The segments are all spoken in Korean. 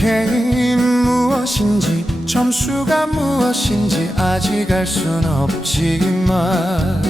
게임 무엇인지 점수가 무엇인지 아직 알 순 없지만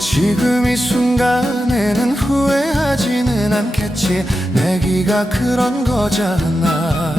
지금 이 순간에는 후회하지는 않겠지. 내기가 그런 거잖아.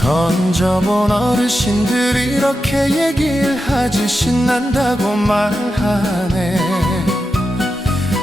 던져본 어르신들 이렇게 얘기를 하지 신난다고 말하네.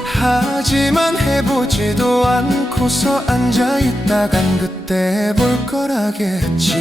하지만 해보지도 않고서 앉아있다간 그 때 볼 거라겠지.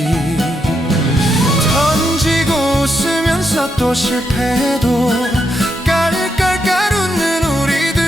던지고 웃으면서 또 실패해도 깔깔깔 웃는 우리들.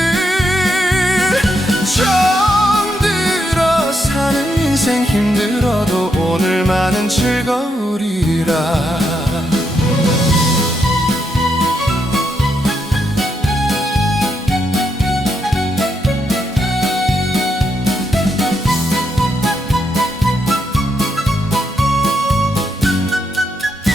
처음 들어 사는 인생 힘들어도 오늘만은 즐거우리라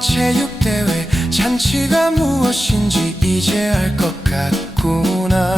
체육대회 잔치가 무엇인지 이제 알 것 같구나.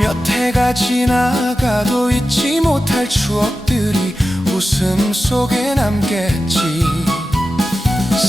몇 해가 지나가도 잊지 못할 추억들이 웃음 속에 남겠지.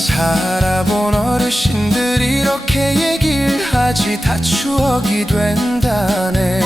살아본 어르신들 이렇게 얘기를 하지 다 추억이 된다네.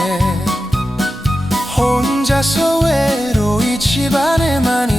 혼자서 외로이 집안에만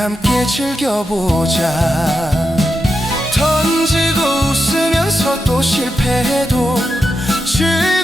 함께 즐겨보자. 던지고 웃으면서 또 실패해도 즐